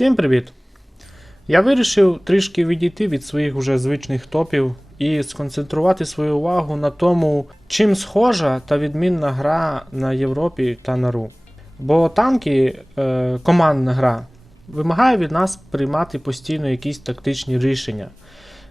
Всім привіт! Я вирішив трішки відійти від своїх вже звичних топів і сконцентрувати свою увагу на тому, чим схожа та відмінна гра на Європі та на РУ. Бо танки, е, командна гра, вимагає від нас приймати постійно якісь тактичні рішення.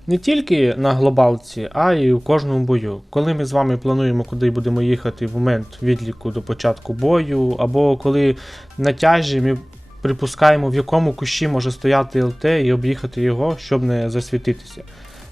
Не тільки на глобалці, а й у кожному бою. Коли ми з вами плануємо, куди будемо їхати в момент відліку до початку бою, або коли на тяжі ми припускаємо, в якому кущі може стояти ЛТ і об'їхати його, щоб не засвітитися.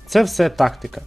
Це все тактика.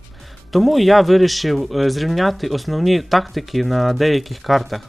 Тому я вирішив е, зрівняти основні тактики на деяких картах.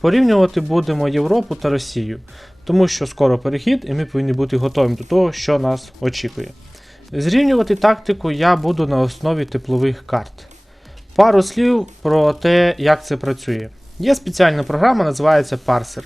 Порівнювати будемо Європу та Росію, тому що скоро перехід, і ми повинні бути готові до того, що нас очікує. Зрівнювати тактику я буду на основі теплових карт. Пару слів про те, як це працює. Є спеціальна програма, називається Parser,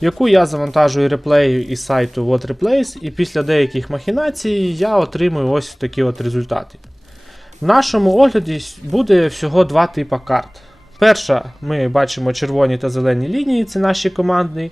яку я завантажую реплею із сайту WhatReplace, і після деяких махінацій я отримую ось такі от результати. В нашому огляді буде всього два типи карт. Перша, ми бачимо червоні та зелені лінії, це наші командні.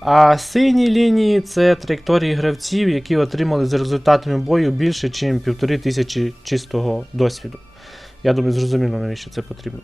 А сині лінії це траєкторії гравців, які отримали за результатами бою більше, ніж 1500 чистого досвіду. Я думаю, зрозуміло, навіщо це потрібно.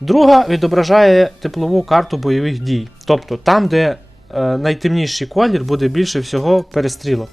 Друга відображає теплову карту бойових дій. Тобто там, де найтемніший колір, буде більше всього перестрілок.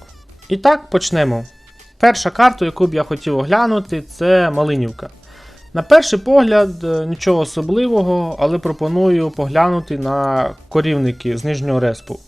І так почнемо. Перша карта, яку б я хотів оглянути, це Малинівка. На перший погляд, е, нічого особливого, але пропоную поглянути на корівники з нижнього респу.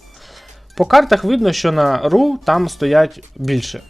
По картах видно, що на ру там стоять більше.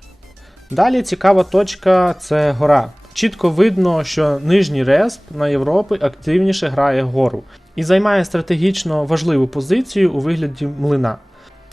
Далі цікава точка це гора. Чітко видно, що нижній респ на Європі активніше грає гору і займає стратегічно важливу позицію у вигляді млина.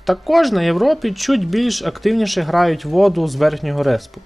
Також на Європі чуть більш активніше грають воду з верхнього респу,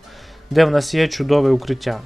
де в нас є чудове укриття.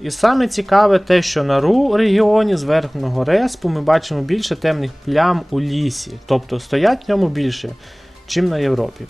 І саме цікаве те, що на РУ регіоні з верхнього респу ми бачимо більше темних плям у лісі, тобто стоять в ньому більше, чим на Європі.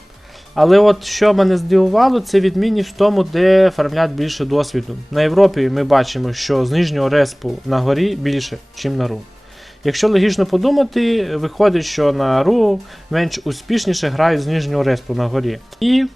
Але от що мене здивувало, це відмінність в тому, де фармлять більше досвіду. На Європі ми бачимо, що з нижнього респу на горі більше, чим на РУ. Якщо логічно подумати, виходить, що на РУ менш успішніше грають з нижнього респу на горі. І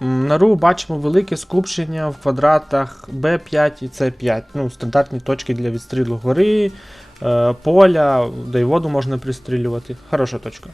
на РУ бачимо велике скупчення в квадратах B5 і C5. Ну, стандартні точки для відстрілу гори, е, поля, де й воду можна пристрілювати. Хороша точка.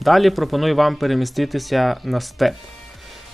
Далі пропоную вам переміститися на степ.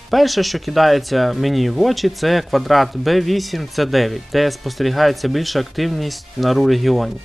Перше, що кидається мені в очі, це квадрат B8, C9, де спостерігається більша активність на ру регіоні.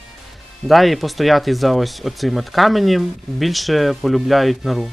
Далі постояти за ось оцим от каменем більше полюбляють на ру.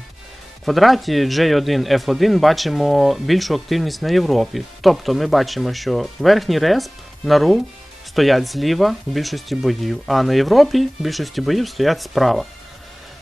В квадраті J1 F1 бачимо більшу активність на Європі. Тобто ми бачимо, що верхній респ на ру стоять зліва в більшості боїв, а на Європі в більшості боїв стоять справа.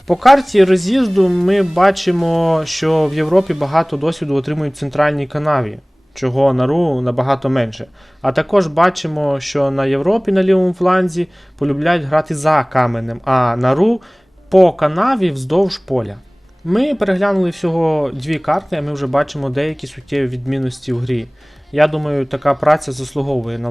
По карті роз'їзду ми бачимо, що в Європі багато досвіду отримують в центральній канаві, чого на РУ набагато менше. А також бачимо, що на Європі на лівому фланзі полюбляють грати за каменем, а на РУ по канаві вздовж поля. Ми переглянули всього дві карти, а ми вже бачимо деякі суттєві відмінності в грі. Я думаю, така праця заслуговує на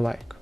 лайк.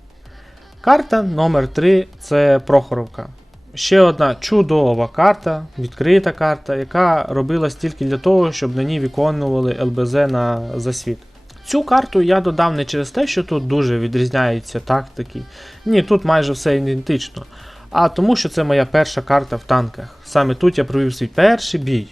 Карта номер 3 це Прохоровка. Ще одна чудова карта, відкрита карта, яка робилась тільки для того, щоб на ній виконували ЛБЗ на засвіт. Цю карту я додав не через те, що тут дуже відрізняються тактики. Ні, тут майже все ідентично. А тому, що це моя перша карта в танках. Саме тут я провів свій перший бій.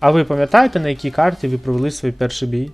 А ви пам'ятаєте, на якій карті ви провели свій перший бій?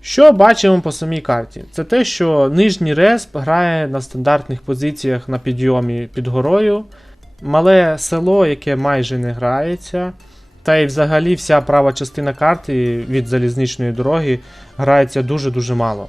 Що бачимо по самій карті? Це те, що нижній респ грає на стандартних позиціях на підйомі під горою, мале село, яке майже не грається, та й взагалі вся права частина карти від залізничної дороги грається дуже-дуже мало.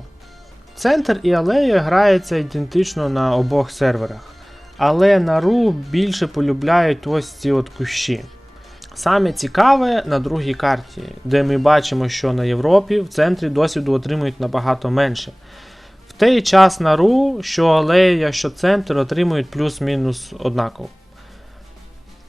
Центр і алея грається ідентично на обох серверах, але на ру більше полюбляють ось ці от кущі. Саме цікаве на другій карті, де ми бачимо, що на Європі в центрі досвіду отримують набагато менше. В той час на РУ, що алея, що центр отримують плюс-мінус однаково.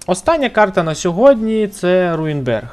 Остання карта на сьогодні це Руїнберг.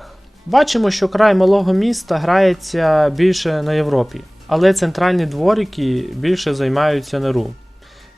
Бачимо, що край малого міста грається більше на Європі, але центральні дворики більше займаються на РУ.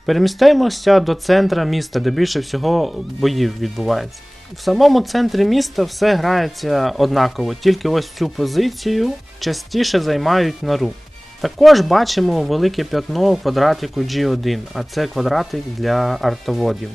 Перемістаємося до центра міста, де більше всього боїв відбувається. В самому центрі міста все грається однаково, тільки ось цю позицію частіше займають нару. Також бачимо велике п'ятно квадратику G1, а це квадратик для артоводів.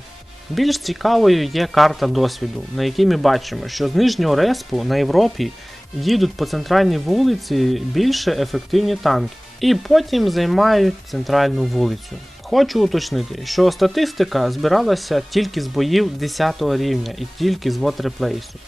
Більш цікавою є карта досвіду, на якій ми бачимо, що з нижнього респу на Європі їдуть по центральній вулиці більше ефективні танки, і потім займають центральну вулицю. Хочу уточнити, що статистика збиралася тільки з боїв 10 рівня і тільки з вотреплейсу,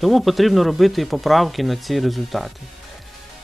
тому потрібно робити поправки на ці результати.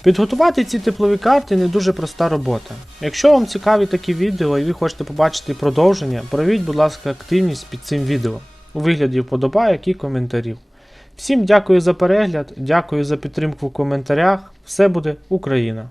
Підготувати ці теплові карти не дуже проста робота. Якщо вам цікаві такі відео і ви хочете побачити продовження, проявіть, будь ласка, активність під цим відео у вигляді вподобайок і коментарів. Всім дякую за перегляд, дякую за підтримку в коментарях. Все буде Україна!